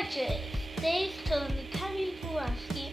Witajcie, z tej strony Kamil Puławski.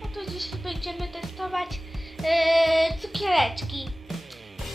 No to dzisiaj będziemy testować e, cukiereczki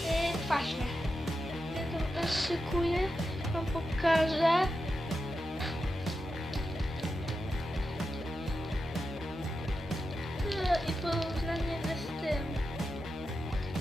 e, kwaśne. Ja to też szykuję, wam pokażę. E, I porównanie z tym.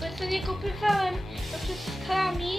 Bo ja sobie kupowałem to przez krami,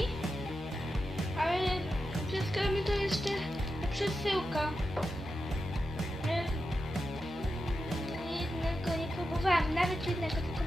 ale przez krami to jeszcze przesyłka. Próbowałam, nawet jednego tylko.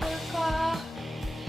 Tylko.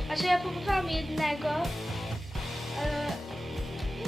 Znaczy ja próbowałam jednego. Ale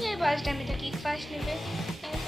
nie był aż dla mnie taki kwaśny,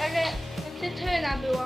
ale cytryna było.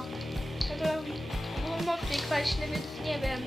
To było mocniej kwaśny, więc nie wiem.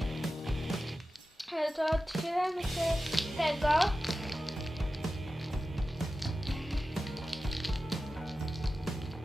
Ale to otwieramy się tego.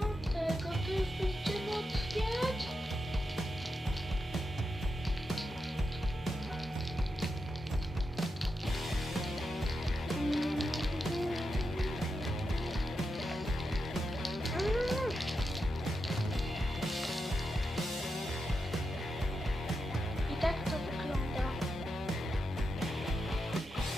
No tego tu już otwierać.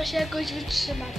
Da się jakoś wytrzymać.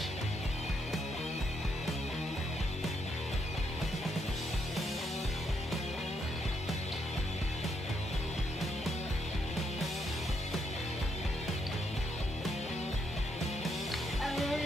Ale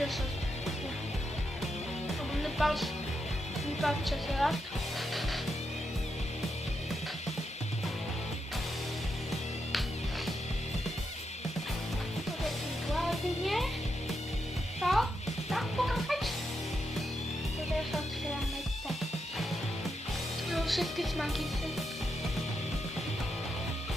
nie patrz, nie patrzę teraz.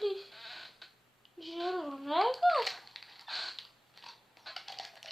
Dali zielonego?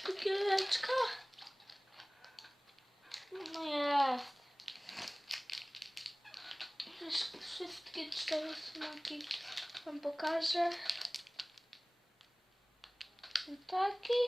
Cukiereczka? No jest. Wsz- Wszystkie cztery smaki wam pokażę. Taki.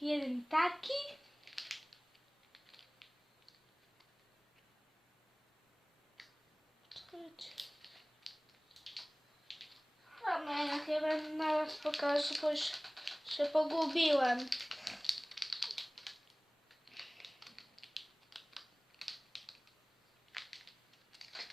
Jeden taki. Czekajcie. A no ja chyba pokażę, bo już się pogubiłem.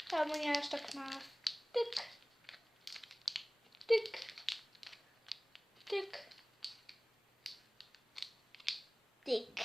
Czemu nie aż tak na tyk, tyk, tyk, tyk.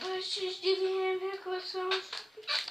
Bo się zdziwiłem, jak są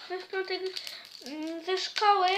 ze mm, ze szkoły.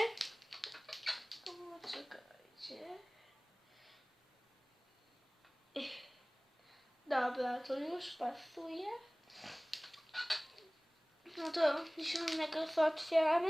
Dobra, to już pasuje. No to zielonego co otwieramy.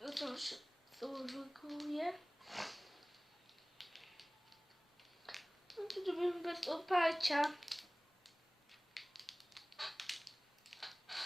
No to już załoguję. No to zrobimy bez oparcia.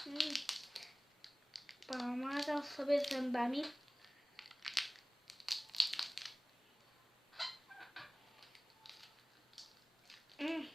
Mm. Pomazał sobie zębami. Mm.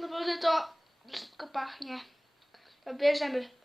Naprawdę to wszystko pachnie. To bierzemy.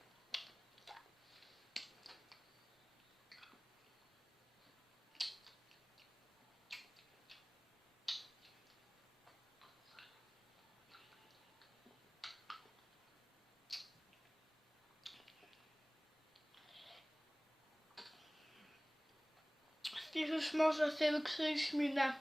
Już można sobie wykryć minę.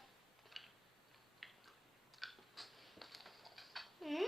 Mm?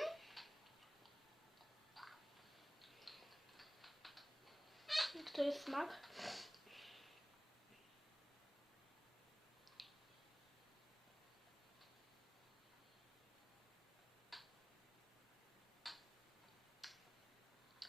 Jak to jest smak?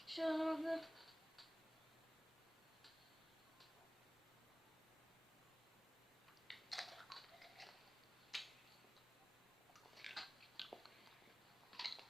Zielony.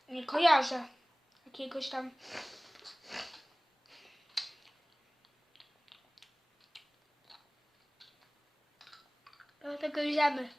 Nie kojarzę jakiegoś tam. Dlatego idziemy.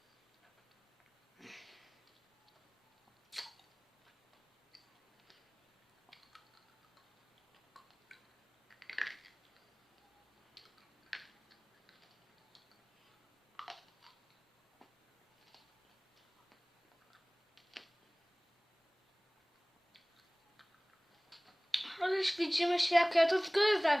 Ależ widzimy się jak ja to zgryzę.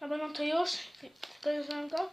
Dobra, no to już zgryzę go.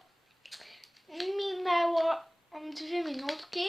Minęło um, dwie minutki.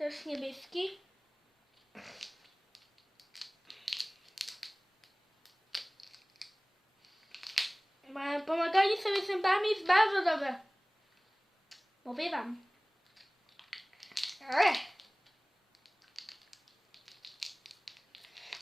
Jest niebieski. Ma- Pomaganie sobie zębami jest bardzo dobre. Mówię wam. Ech.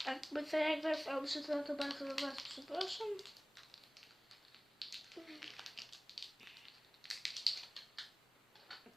Jakby to jak was obrzydzą, to bardzo was przepraszam.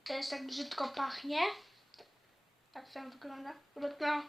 Też tak brzydko pachnie. Tak sam wygląda. Chyba to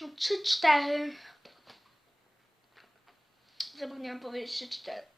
3-4. Zapomniałam powiedzieć 3-4.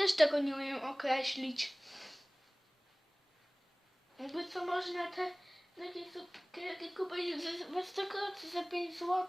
Też tego nie umiem określić. Jakby co można te takie cukierki kupić w Stokrocy za 5 zł.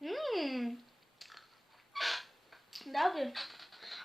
Mmm. Dobry.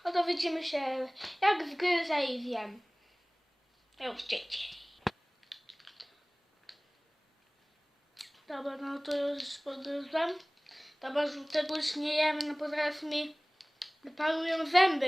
Oto widzimy się jak zgryzę i zjem. Już dzieci. Dobra, no to już podgryzłem. Dobra, żółtego już nie jemy, no zaraz mi wyparują zęby.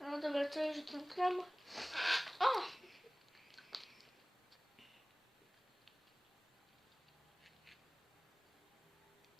No dobra, to już krem. O!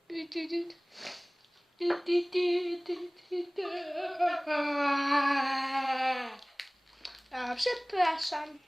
Ty, ty. A, przepraszam.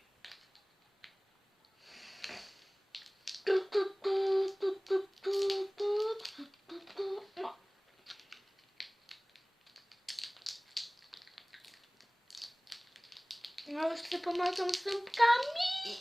No już sobie pomacam ząbkami.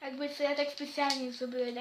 Jakby sobie ja tak specjalnie zrobiłem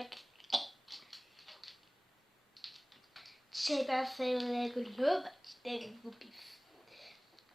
Trzeba sobie regulować ten głupi.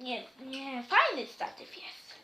Nie, nie, fajny statyw jest.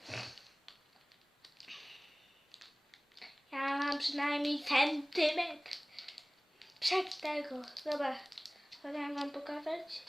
Ja mam przynajmniej centymetr przed tego. Dobra, chciałam wam pokazać.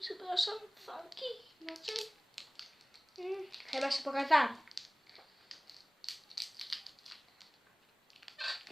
Przepraszam, faki, inaczej. Hmm, chyba się pokazałam.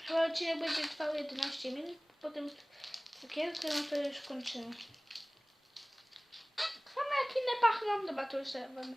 Chyba odcinek będzie trwał 11 minut, potem Cukierki, no to już kończymy. Same jak inne pachną, dobra, to już sobie będę.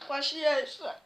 Kwaśniejsze. Chyba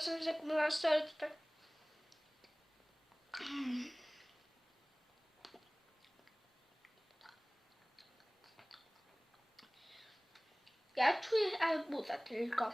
że jak myła sol, to tak... Ja czuję arbuza tylko.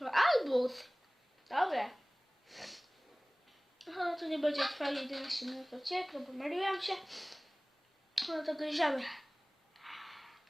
No arbuz. Dobre. No to nie będzie trwało 11 minut ciepło, bo myliłam się. No to gryziamy.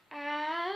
A...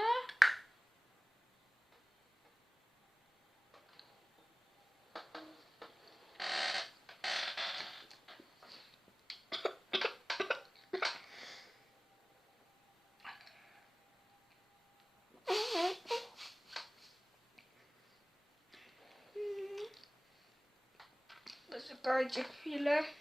Poczekajcie chwilę. Bo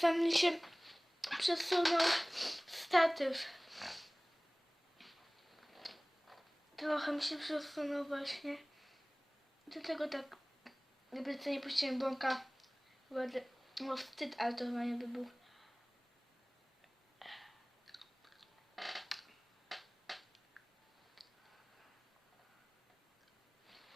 tam mi się przesunął statyw. Trochę mi się przesunął właśnie. Dlatego tak jakby co nie puściłem bąka. Będę, no wstyd, ale to chyba nie by był.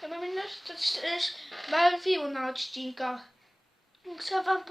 To mamy nas też bawił na odcinkach. Chcę wam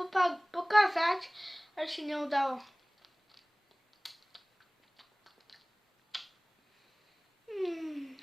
pokazać, ale się nie udało. Hmm.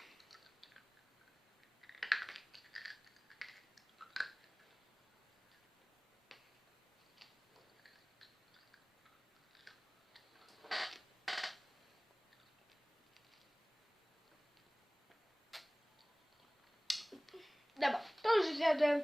Dobra, to już zjadłem.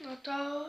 No to...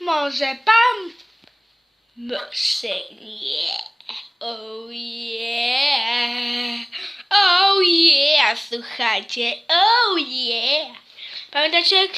Może pan? Może nie. Oh yeah. Oh yeah, słuchajcie. Oh yeah. Pamiętacie jak...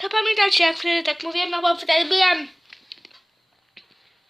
To pamiętacie jak wtedy tak mówiłem, no bo wtedy byłam...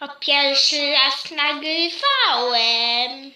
O pierwszy raz nagrywałem.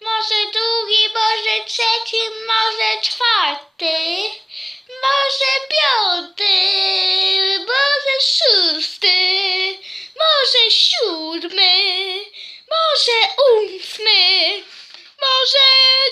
Może drugi, może trzeci, może czwarty,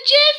może